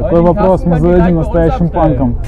Какой вопрос мы зададим настоящим панкам?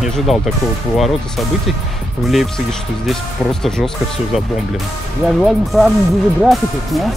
Не ожидал такого поворота событий в Лейпциге, что здесь просто жестко все забомблено. Ja, wir wollten fragen, diese Graffitis, ne?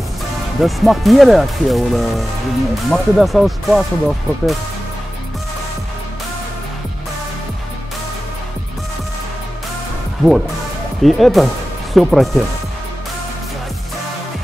Das macht jeder hier, oder macht ihr das aus Spaß oder aus Protest? Вот. И это все протест.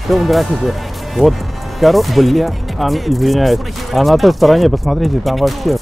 Все в графике. Вот, коро... Бля, а, извиняюсь. А на той стороне, посмотрите, там вообще...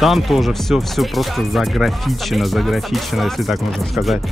Там тоже все, все просто заграфичено, заграфичено, если так можно сказать.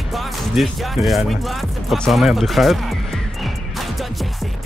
Здесь реально пацаны отдыхают.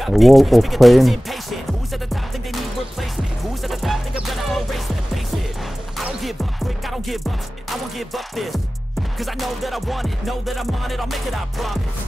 Wall of Fame.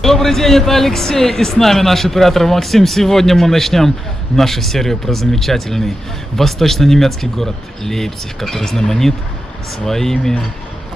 Добрый день, это Алексей и с нами наш оператор Максим. Сегодня мы начнем нашу серию про замечательный восточно-немецкий город Лейпциг, который знаменит своими...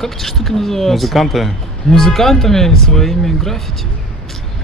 Как эти штуки называются? Музыканты. Музыкантами и своими граффити.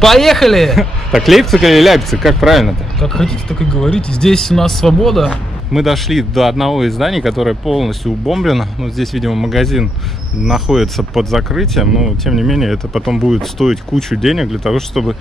Поехали! Так, Лейпциг или Ляйпциг, как правильно-то? Как хотите, так и говорите. Здесь у нас свобода. Мы дошли до одного из зданий, которое полностью убомблено. Ну, здесь, видимо, магазин находится под закрытием, но, тем не менее, это потом будет стоить кучу денег для того, чтобы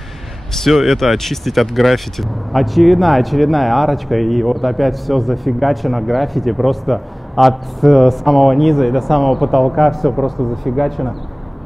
все это очистить от граффити. Очередная, очередная арочка, и вот опять все зафигачено граффити, просто от э, самого низа и до самого потолка все просто зафигачено.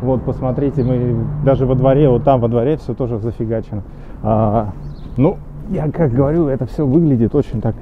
Вот, посмотрите, мы даже во дворе, вот там во дворе все тоже зафигачено. А, ну, я как говорю, это все выглядит очень так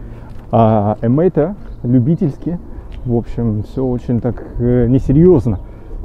а, эмейта, любительски. В общем, все очень так э, несерьезно.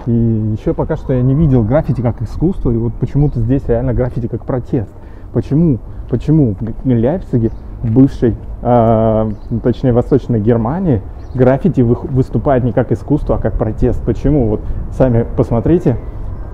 И еще пока что я не видел граффити как искусство, и вот почему-то здесь реально граффити как протест. Почему? Почему в Ляйпциге, бывшей, ну, точнее, Восточной Германии, граффити вы- выступает не как искусство, а как протест? Почему? Вот сами посмотрите.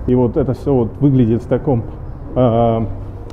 И вот это все вот выглядит в таком а,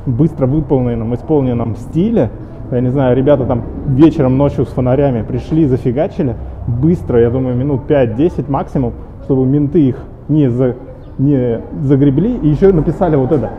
быстро выполненном, исполненном стиле. Я не знаю, ребята там вечером, ночью с фонарями пришли, зафигачили. Быстро, я думаю, минут 5-10 максимум, чтобы менты их не, за, не загребли. И еще написали вот это.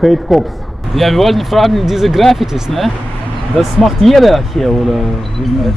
Hate Cops. Ja, wir wollten fragen, diese Graffitis, ne? Das macht jeder hier, oder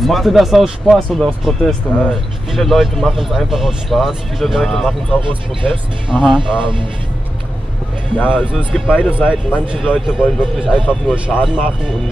macht ihr das aus Spaß oder aus Protest? Oder? Äh, viele Leute machen es einfach aus Spaß, viele Leute machen es auch aus Protest. Aha. Ähm, ja, also es gibt beide Seiten. Manche Leute wollen wirklich einfach nur Schaden machen und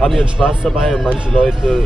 haben ihren Spaß dabei und manche Leute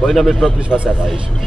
wollen damit wirklich was erreichen.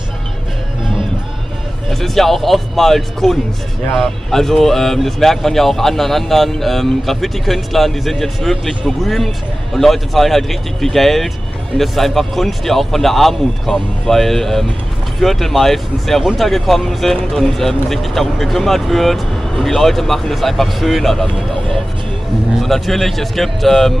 Es ist ja auch oftmals Kunst. Ja, Also ähm, das merkt man ja auch an an anderen ähm, Graffiti-Künstlern, die sind jetzt wirklich berühmt und Leute zahlen halt richtig viel Geld. Und das ist einfach Kunst, die auch von der Armut kommt, weil ähm, die Viertel meistens sehr runtergekommen sind und ähm, sich nicht darum gekümmert wird. Und die Leute machen es einfach schöner damit auch oft. So natürlich, es gibt, ähm,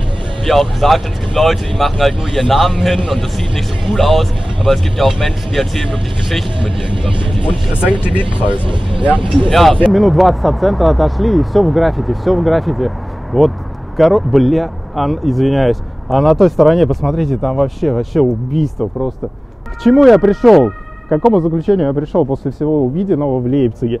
wie auch gesagt, es gibt Leute, die machen halt nur ihren Namen hin und das sieht nicht so cool aus. Aber es gibt ja auch Menschen, die erzählen wirklich Geschichten mit ihren Graffiti. und es senkt die Mietpreise. Ja. Ja, Минут 20 от центра отошли, и все в граффити, все в граффити. Вот, коро... бля, ан- извиняюсь. А на той стороне, посмотрите, там вообще, вообще убийство просто. К чему я пришел? К какому заключению я пришел после всего увиденного в Лейпциге?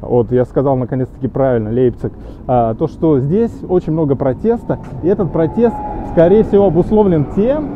Вот, я сказал наконец-таки правильно, Лейпциг. А, то, что здесь очень много протеста, и этот протест, скорее всего, обусловлен тем,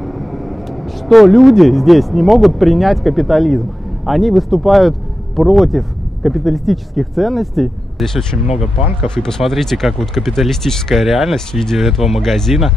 что люди здесь не могут принять капитализм. Они выступают против капиталистических ценностей, Здесь очень много панков, и посмотрите, как вот капиталистическая реальность в виде этого магазина,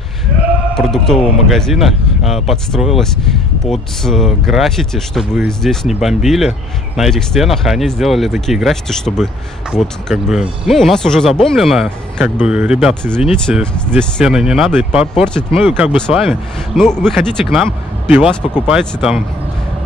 продуктового магазина, а, подстроилась под э, граффити, чтобы здесь не бомбили. На этих стенах, а они сделали такие граффити, чтобы вот как бы, ну, у нас уже забомблено, как бы, ребят, извините, здесь стены не надо и портить, мы как бы с вами, ну, вы хотите к нам, пивас покупайте, там,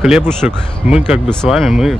хлебушек, мы как бы с вами, мы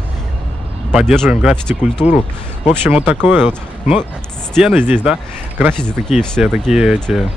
поддерживаем граффити-культуру. В общем, вот такое вот. Ну, стены здесь, да, граффити такие все, такие эти,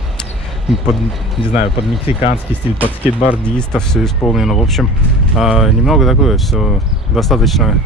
под, не знаю, под мексиканский стиль, под скейтбордистов все исполнено. В общем, э, немного такое все достаточно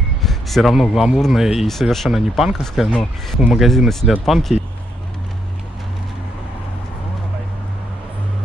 все равно гламурное и совершенно не панковское, но у магазина сидят панки.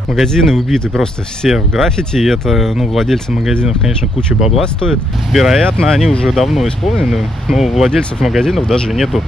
Магазины убиты просто все в граффити, и это, ну, владельцы магазинов, конечно, куча бабла стоит. Вероятно, они уже давно исполнены, но у владельцев магазинов даже нету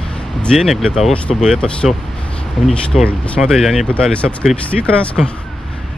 денег для того, чтобы это все уничтожить. Посмотрите, они пытались обскрепсти краску,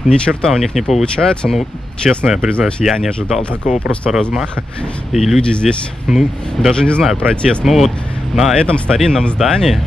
ни черта у них не получается. Ну, честно, я признаюсь, я не ожидал такого просто размаха. И люди здесь, ну, даже не знаю, протест. Ну, вот на этом старинном здании,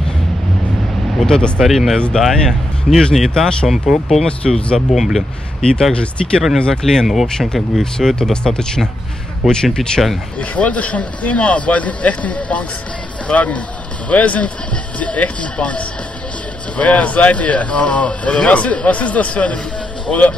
вот это старинное здание, нижний этаж, он полностью забомблен. И также стикерами заклеен. В общем, как бы все это достаточно очень печально. Ich wollte schon immer bei den echten Punks fragen, wer sind die echten Punks? Wer seid ihr? Oder was, was ist das für eine Oder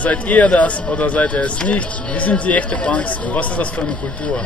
seid ihr das oder seid ihr es nicht? Wie sind die echte Punks? Was ist das für eine Kultur?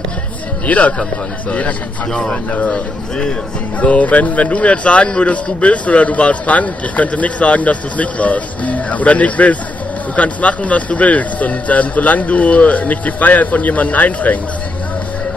Jeder kann Punk sein. Jeder kann Punk ja, sein. Ja. So, wenn, wenn du mir jetzt sagen würdest, du bist oder du warst Punk, ich könnte nicht sagen, dass du es nicht warst. Ja, oder nicht bist. Du kannst machen, was du willst. Und ähm, solange du nicht die Freiheit von jemandem einschränkst,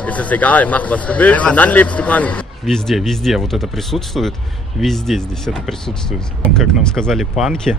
ist es egal, mach was du willst und dann lebst du Punk. Везде, везде вот это присутствует, везде здесь это присутствует. Как нам сказали панки,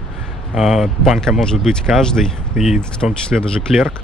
Панка может быть каждый, и в том числе даже клерк,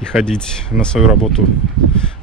и ходить на свою работу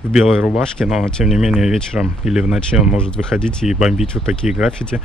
в белой рубашке, но тем не менее вечером или в ночи он может выходить и бомбить вот такие граффити,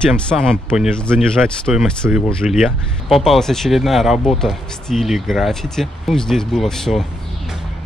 тем самым пониж... занижать стоимость своего жилья. Попалась очередная работа в стиле граффити. Ну, здесь было все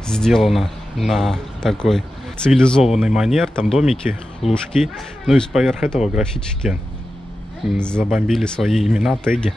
сделано на такой цивилизованный манер, там домики, лужки. Ну и поверх этого граффитчики забомбили свои имена, теги.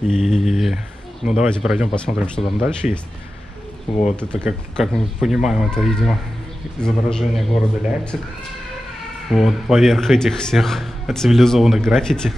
И, ну, давайте пройдем, посмотрим, что там дальше есть. Вот, это, как, как мы понимаем, это, видимо, изображение города Лейпциг. Вот, поверх этих всех цивилизованных граффити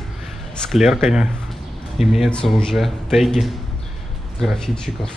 с клерками имеются уже теги граффитчиков.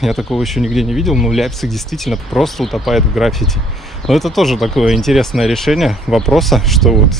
Я такого еще нигде не видел, но Лейпциг действительно просто утопает в граффити. Но это тоже такое интересное решение вопроса, что вот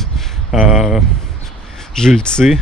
э, жильцы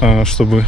а, чтобы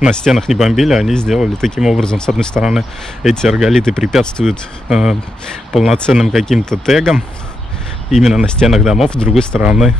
на стенах не бомбили, они сделали таким образом. С одной стороны, эти арголиты препятствуют э, полноценным каким-то тегам именно на стенах домов. С другой стороны,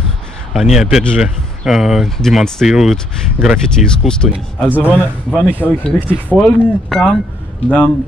они опять же äh, demonstriert Graffiti-Искусство. Also wenn, wenn ich euch richtig folgen kann, dann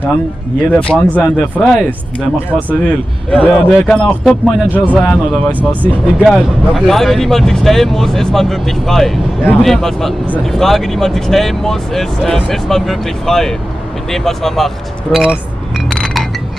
kann jeder Punk sein, der frei ist, der macht was er will. Der, der kann auch Topmanager sein oder weiß was ich, egal. Die Frage, die man sich stellen muss, ist man wirklich frei? In dem, was man, die Frage, die man sich stellen muss, ist, ähm, ist man wirklich frei in dem, was man macht? Prost.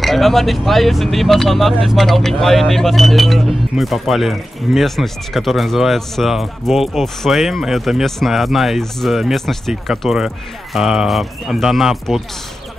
Weil wenn man nicht frei ist in dem, was man macht, ist man auch nicht frei in dem, was man ist. Мы попали в местность, которая называется Wall of Fame. Это местная, одна из местностей, которая э, отдана под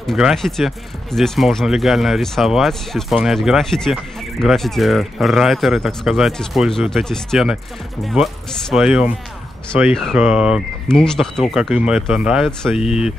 граффити. Здесь можно легально рисовать, исполнять граффити. Граффити-райтеры, так сказать, используют эти стены в своем в своих э, нуждах, то, как им это нравится. И э,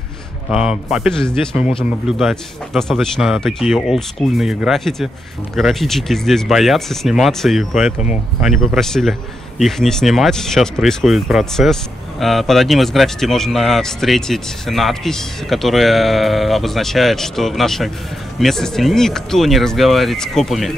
опять же, здесь мы можем наблюдать достаточно такие олдскульные граффити. Графичики здесь боятся сниматься, и поэтому они попросили их не снимать. Сейчас происходит процесс. Э, под одним из граффити можно встретить надпись, которая обозначает, что в нашей местности никто не разговаривает с копами.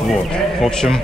Вот. В общем,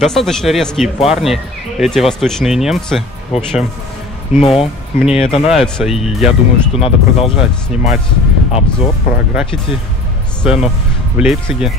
достаточно резкие парни, эти восточные немцы. В общем, но мне это нравится, и я думаю, что надо продолжать снимать обзор про граффити сцену в Лейпциге.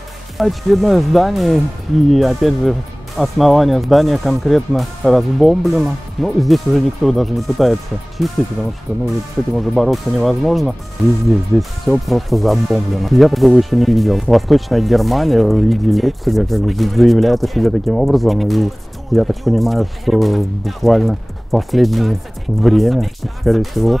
Очередное здание, и опять же основание здания конкретно разбомблено. Ну, здесь уже никто даже не пытается чистить, потому что ну, с этим уже бороться невозможно. Везде здесь все просто забомблено. Я такого еще не видел. Восточная Германия в виде Лейпцига как бы заявляет о себе таким образом. И я так понимаю, что буквально последнее время, скорее всего,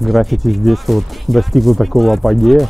граффити здесь вот достигло такого апогея.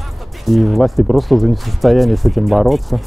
И власти просто уже не в состоянии с этим бороться.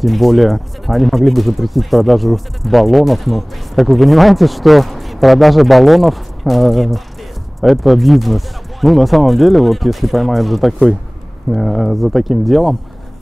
Тем более они могли бы запретить продажу баллонов. Но, как вы понимаете, что продажа баллонов э, это бизнес. Ну, на самом деле, вот если поймают за такой, э, за таким делом,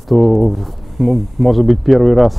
то, ну, может быть, первый раз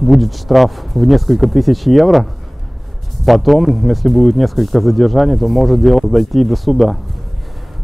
будет штраф в несколько тысяч евро. Потом, если будет несколько задержаний, то может дело дойти и до суда.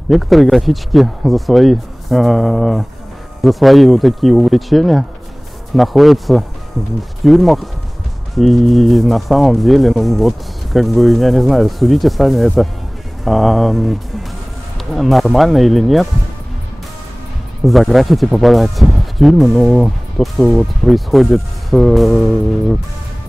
Некоторые графички за свои, э, за свои вот такие увлечения находятся в тюрьмах. И на самом деле, ну вот, как бы, я не знаю, судите сами, это а, нормально или нет за граффити попадать в тюрьмы, но то, что вот происходит э,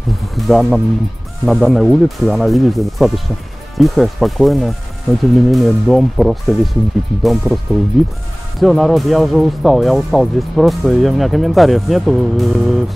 в данном, на данной улице. Она, видите, достаточно тихая, спокойная. Но тем не менее дом просто весь убит. Дом просто убит. Все, народ, я уже устал, я устал. Здесь просто, я, у меня комментариев нету,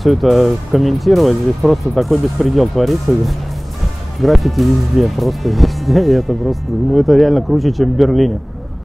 все это комментировать. Здесь просто такой беспредел творится. Граффити везде, просто везде. И это просто, ну это реально круче, чем в Берлине.